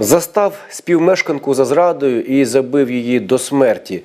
Застав співмешканку за зрадою і забив її до смерті.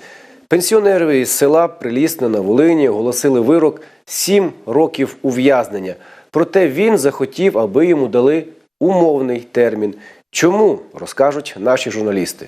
Пенсіонери із села Прилісне на Волині оголосили вирок 7 років ув'язнення. Проте він захотів, аби йому дали умовний термін. Чому розкажуть наші журналісти.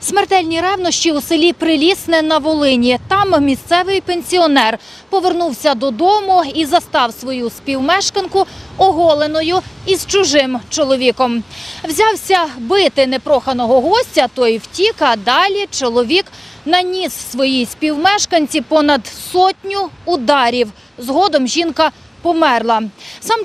Смертельні ревнощі у селі Прилісне на Волині. Там місцевий пенсіонер повернувся додому і застав свою співмешканку оголеною із чужим чоловіком. Взявся бити непроханого гостя, той втік, а далі чоловік наніс своїй співмешканці понад сотню ударів. Згодом жінка померла. Сам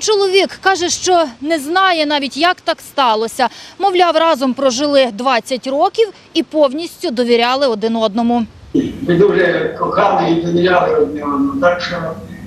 чоловік каже, що не знає навіть, як так сталося. Мовляв, разом прожили 20 років і повністю довіряли один одному. Ми дуже кохали і довіряли одне одному. Так що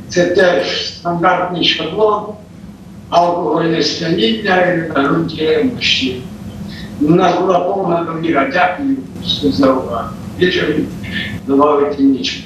це теж стандартний шаблон, алкогольне сп'яніння і на ґрунті ревнощі. У нас була повна довіра. Дякую за увагу. Більше додати нічого.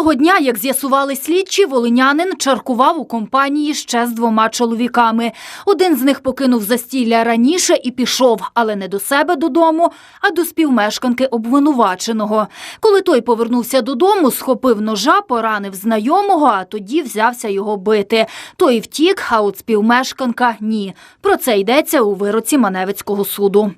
Того дня, як з'ясували слідчі, волинянин чаркував у компанії ще з двома чоловіками. Один з них покинув застілля раніше і пішов, але не до себе додому, а до співмешканки обвинуваченого. Коли той повернувся додому, схопив ножа, поранив знайомого, а тоді взявся його бити. Той втік, а от співмешканка – ні. Про це йдеться у вироці Маневицького суду.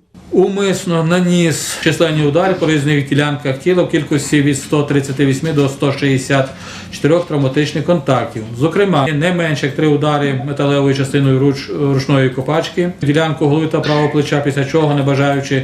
Умисно наніс численні удари по різних ділянках тіла в кількості від 138 до 164 травматичних контактів. Зокрема, не менше як три удари металевою частиною руч, ручної копачки, ділянку голови та правого плеча, після чого, не бажаючи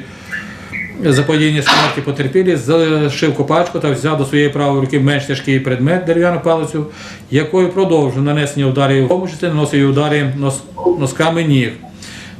заподіяння смерті потерпілі, залишив копачку та взяв до своєї правої руки менш тяжкий предмет дерев'яну палицю, якою продовжив нанесення ударів, в тому числі наносив удари нос, носками ніг.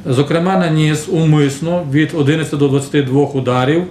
Зокрема, наніс умисно від 11 до 22 ударів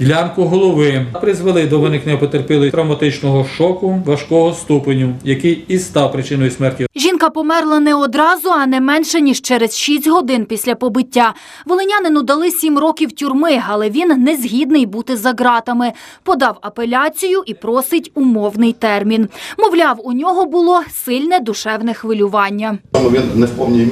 ділянку голови. Призвели до виникнення потерпілої травматичного шоку важкого ступеню, який і став причиною смерті Жінка померла не одразу, а не менше, ніж через 6 годин після побиття. Волинянину дали 7 років тюрми, але він не згідний бути за ґратами. Подав апеляцію і просить умовний термін. Мовляв, у нього було сильне душевне хвилювання. Він не в повній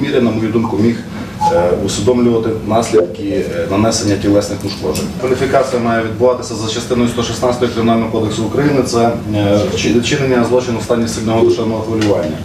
мірі, на мою думку, міг усвідомлювати наслідки е, нанесення тілесних ушкоджень. Кваліфікація має відбуватися за частиною 116 Кримінального кодексу України. Це е, вчинення злочину в стані сильного душевного хвилювання.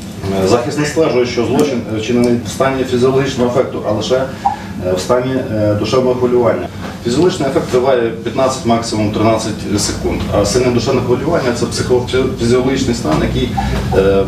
Е, Захист не стверджує, що злочин е, вчинений в стані фізіологічного ефекту, а лише е, в стані е, душевного хвилювання. Фізіологічний ефект триває 15, максимум 13 секунд. А сильне душевне хвилювання це психофізіологічний стан, який е,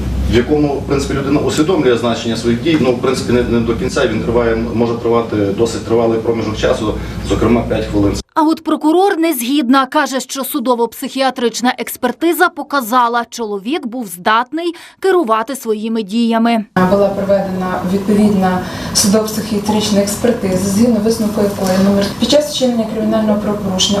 в якому в принципі людина усвідомлює значення своїх дій. Ну в принципі не, не до кінця він триває, може тривати досить тривалий проміжок часу, зокрема 5 хвилин. А от прокурор не згідна. Каже, що судово-психіатрична експертиза показала, чоловік був здатний керувати своїми діями. Була проведена відповідна судово-психіатрична експертиза, згідно висновку якої номер під час вчинення кримінального правопорушення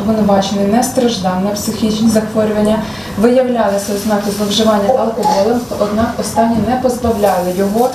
обвинувачений не страждав на психічні захворювання, виявлялися ознаки зловживання алкоголем, однак останні не позбавляли його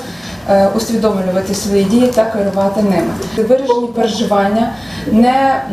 усвідомлювати свої дії та керувати ними. Виражені переживання не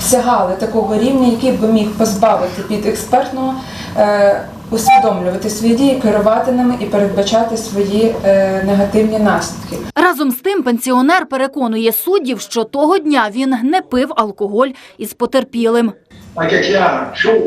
сягали такого рівня, який би міг позбавити під експертного. е, Усвідомлювати свої дії, керувати ними і передбачати свої е, негативні наслідки. Разом з тим пенсіонер переконує суддів, що того дня він не пив алкоголь із потерпілим. Так як я чув,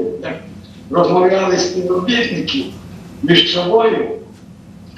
розмовляли співробітники між собою,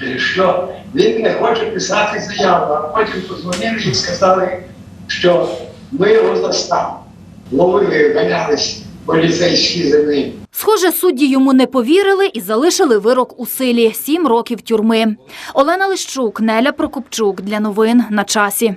е, що він не хоче писати заяву, а потім позвонили і сказали, що ми його застав. Ловили, ганялись поліцейські за ним. Схоже, судді йому не повірили і залишили вирок у силі – сім років тюрми. Олена Лищук, Неля Прокопчук. Для новин на часі.